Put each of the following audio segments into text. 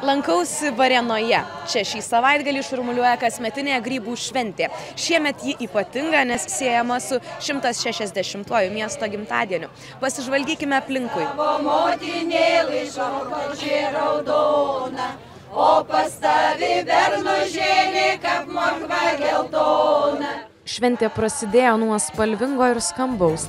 Lankausi Varenoje. Čia šį savaitgalį šurmuliuoja kasmetinė grybų šventė. Šiemet ji ypatinga, nes siejama su 160-oju miesto gimtadieniu. Pasižvalgykime aplinkui. Motinėlai šokožė raudona, o pas tavi bernužėlė kaip morkva geltona. Šventė prasidėjo nuo spalvingo ir skambaus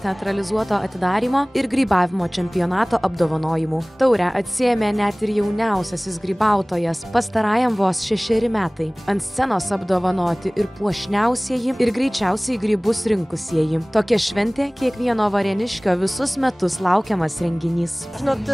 teatralizuoto atidarimo ir grybavimo čempionato apdovanojimų. Taurę atsiemė net ir jauniausiasis grybautojas, pastarajam vos šešeri metai. Ant scenos apdovanoti ir puošniausieji, ir greičiausiai grybus rinkusieji. Tokia šventė kiekvieno vareniškio visus metus laukiamas renginys. Žinot,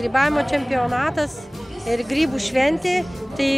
grybavimo čempionatas ir grybų šventė, tai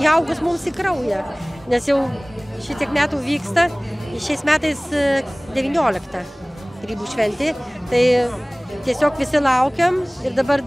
įaugus mums į kraują, nes jau šitiek metų vyksta, šiais metais 19 grybų šventė, tai tiesiog visi laukiam. Ir dabar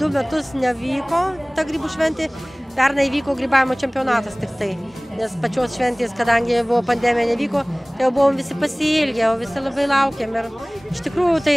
du metus nevyko ta grybų šventė, pernai vyko grybavimo čempionatas tik tai, nes pačios šventės, kadangi buvo pandemija nevyko, tai jau buvom visi pasilgę, o visi labai laukiam ir iš tikrųjų tai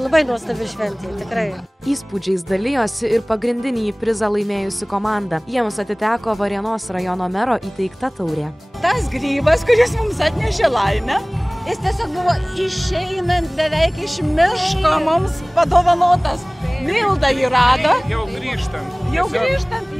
labai nuostabi šventė, tikrai. Įspūdžiais dalyjosi ir pagrindinį prizą laimėjusi komanda. Jiems atiteko Varienos rajono mero įteikta taurė. Tas grybas, kuris mums atnešė laimę, jis tiesiog buvo išeinant beveik iš miško mums padovanotas. Milda jį rado. Jau grįžtant. Jau grįžtant,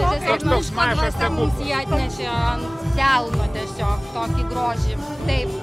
jau tiesiog. Mažas Dvasia mums jį atnešė ant delno tiesiog tokį grožį. Taip.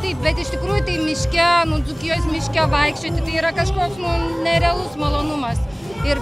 Taip, bet iš tikrųjų tai miške, nu, dzukijos miške vaikščioti, tai yra kažkoks, nu, nerealus malonumas. Ir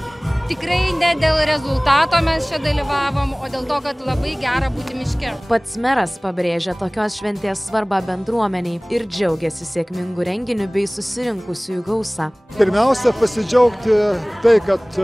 tikrai ne dėl rezultato mes čia dalyvavom, o dėl to, kad labai gera būti miške. Pats meras pabrėžia tokios šventės svarbą bendruomeniai ir džiaugiasi sėkmingu renginiu bei susirinkusiųjų gausa. Pirmiausia, pasidžiaugti tai, kad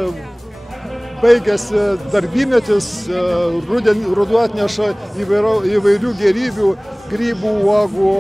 baigėsi darbymetis, e, ruduo atneša įvairių, įvairių gerybių, grybų, uogų,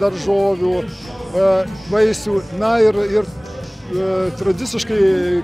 daržovių, e, vaisių. Na ir, ir e, tradiciškai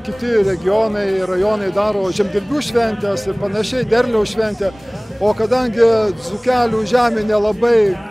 kiti regionai, rajonai daro žemdirbių šventės ir panašiai, derliaus šventę. O kadangi dzukelių žemė nelabai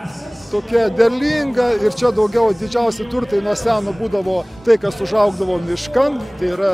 tokia derlinga ir čia daugiau didžiausi turtai nuo seno būdavo tai, kas užaugdavo miškan, tai yra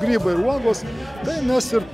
grybai ir uogos, tai mes ir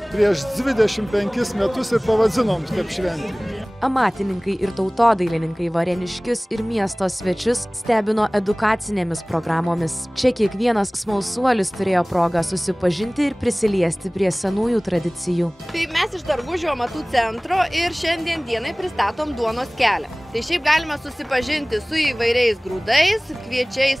prieš 25 metus ir pavadinom kaip šventį. Amatininkai ir tautodailininkai vareniškius ir miesto svečius stebino edukacinėmis programomis. Čia kiekvienas smalsuolis turėjo progą susipažinti ir prisiliesti prie senųjų tradicijų. Tai mes iš Dargužio amatų centro ir šiandien dienai pristatom duonos kelią. Tai šiaip galima susipažinti su įvairiais grūdais, kviečiais,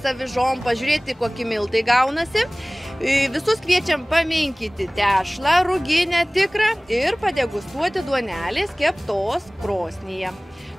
savižom, pažiūrėti, kokie miltai gaunasi. E, Visus kviečiam paminkyti tešlą, ruginę tikrą ir padegustuoti duonelės keptos krosnyje.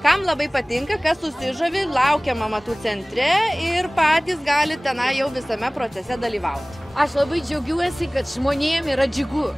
Kam labai patinka, kas susižavi, laukiam amatų centre ir patys gali tenai jau visame procese dalyvauti. Aš labai džiaugiuosi, kad žmonėm yra džiugu.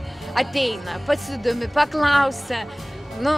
Ateina, pasidomi, paklausia. Nu,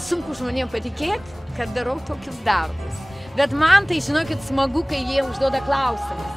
sunku žmonėm patikėti, kad darau tokius darbus. Bet man tai, žinokit, smagu, kai jie užduoda klausimus.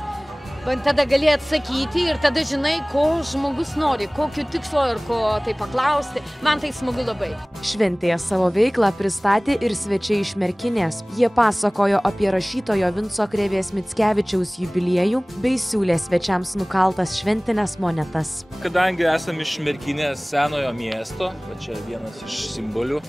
Man tada gali atsakyti ir tada žinai, ko žmogus nori, kokio tikslo ir ko tai paklausti. Man tai smagu labai. Šventėje savo veiklą pristatė ir svečiai iš Merkinės. Jie pasakojo apie rašytojo Vinco Krevės Mitskevičiaus jubiliejų bei siūlė svečiams nukaltas šventinės monetas. Kadangi esame iš Merkinės senojo miesto, va čia vienas iš simbolių,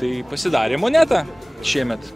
tai pasidarė monetą šiemet.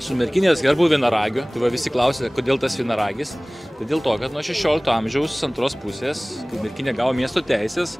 Su Merkinės gerbu vienaragiu. Tai va visi klausė, kodėl tas vienaragis. Tai dėl to, kad nuo 16 amžiaus antros pusės, kai Merkinė gavo miesto teisės,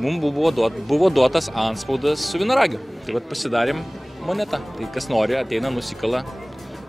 mums buvo, duot, buvo duotas anspaudas su vienaragiu. Tai va pasidarėm monetą. Tai kas nori, ateina, nusikala.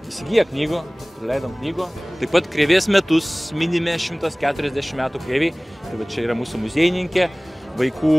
Įsigyja knygų, leidom knygų. Taip pat krėvės metus minime 140 metų krėviai. Tai va čia yra mūsų muziejininkė, vaikų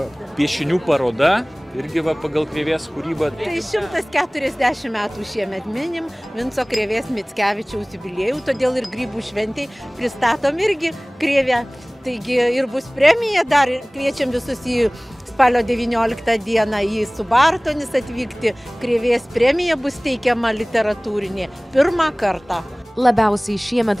piešinių paroda. Irgi va pagal krėvės kūrybą. Tai 140 metų šiemet minim Vinco Krėvės Mitskevičiaus jubiliejų, todėl ir grybų šventėj pristatom irgi krėvę. Taigi ir bus premija, dar kviečiam visus į spalio 19 dieną į Subartonis atvykti. Krėvės premija bus teikiama literatūrinė pirmą kartą. Labiausiai šiemet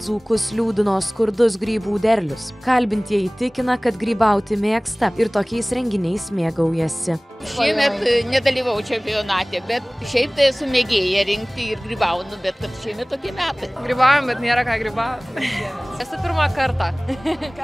dzūkus liūdino skurdus grybų derlius. Kalbintieji tikina, kad grybauti mėgsta ir tokiais renginiais mėgaujasi. Šiemet e, nedalyvau čempionate, bet šiaip tai esu mėgėja rinkti ir grybaunu, bet kad šiemet tokie metai. Grybaujam, bet nėra ką grybauti. Esu pirmą kartą.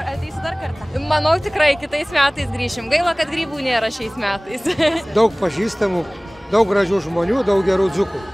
Ateisi dar kartą. Manau, tikrai kitais metais grįšim. Gaila, kad grybų nėra šiais metais. daug pažįstamų, daug gražių žmonių, daug gerų dzukų.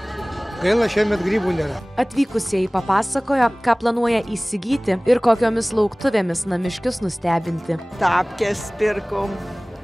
Gaila, šiemet grybų nėra. Atvykusieji papasakojo, ką planuoja įsigyti ir kokiomis lauktuvėmis namiškius nustebinti. Tapkės pirkom,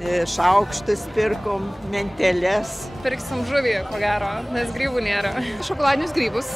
e, šaukštus pirkom, mentelės. Pirksim žuvį, ko gero, nes grybų nėra. Šokoladinius grybus.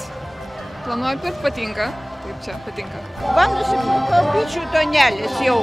Planuoju pirkti patinka. Taip čia patinka. Va, nusipirkau bičių tonelis jau,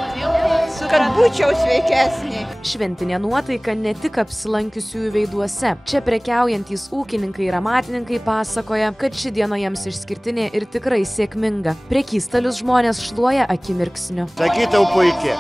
kad būčiau sveikesnė. Šventinė nuotaika ne tik apsilankiusiųjų veiduose. Čia prekiaujantys ūkininkai ir amatininkai pasakoja, kad ši diena jiems išskirtinė ir tikrai sėkminga. Prekystalius žmonės šluoja akimirksniu. Sakytau puikiai.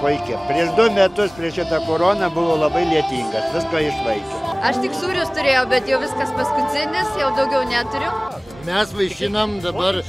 Puikiai. Prieš du metus prieš šitą koroną buvo labai lietingas, viską išvaikė. Aš tik sūrius turėjau, bet jau viskas paskutinis, jau daugiau neturiu. Mes vaišinam dabar e,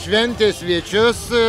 šventės svečius e,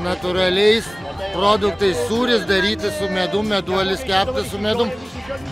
natūraliais produktais sūris daryti su medum, meduolis keptas su medum,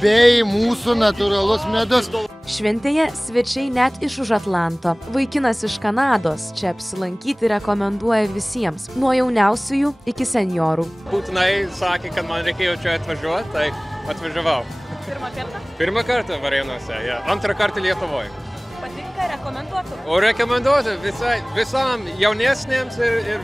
bei mūsų natūralus medus. Šventėje svečiai net iš už Atlanto. Vaikinas iš Kanados čia apsilankyti rekomenduoja visiems, nuo jauniausiųjų iki seniorų. Būtinai sakė, kad man reikėjo čia atvažiuoti, tai atvažiavau. Pirmą kartą? Pirmą kartą Varėnuose, ja. antrą kartą Lietuvoje. Patinka, rekomenduotų? O rekomenduotų visai, visam jaunesniems ir, ir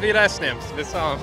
vyresniems, visam.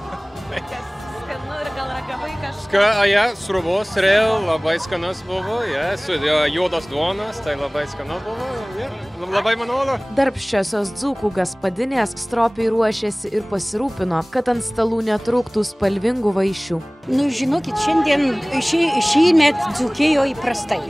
Skanu ir gal ragavai kažką? Ska, ja, srubos rėl, labai skanus buvo, ja, su ja, juodos duonos, tai labai skanu buvo, ja, labai manolo. Darbščiosios dzūkų gaspadinės stropiai ruošėsi ir pasirūpino, kad ant stalų netrūktų spalvingų vaišių. Nu, žinokit, šiandien šį, šį met dzūkėjo įprastai.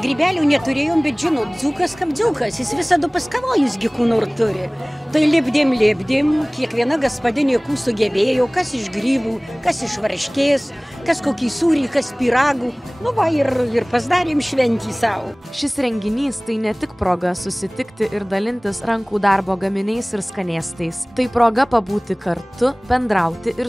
Grybelių neturėjom, bet žinot, dzūkas kaip dzūkas, jis visada paskavojus gikunur turi. Tai lipdėm, lipdėm, kiekviena gaspadinė kų sugebėjo, kas iš grybų, kas iš varškės, kas kokį sūrį, kas piragų. Nu va ir, ir pasdarėm šventį savo. Šis renginys tai ne tik proga susitikti ir dalintis rankų darbo gaminiais ir skanėstais. Tai proga pabūti kartu, bendrauti ir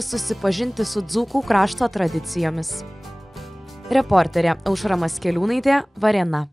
susipažinti su dzūkų krašto tradicijomis. Reporterė Aušra Maskeliūnaitė, Varena.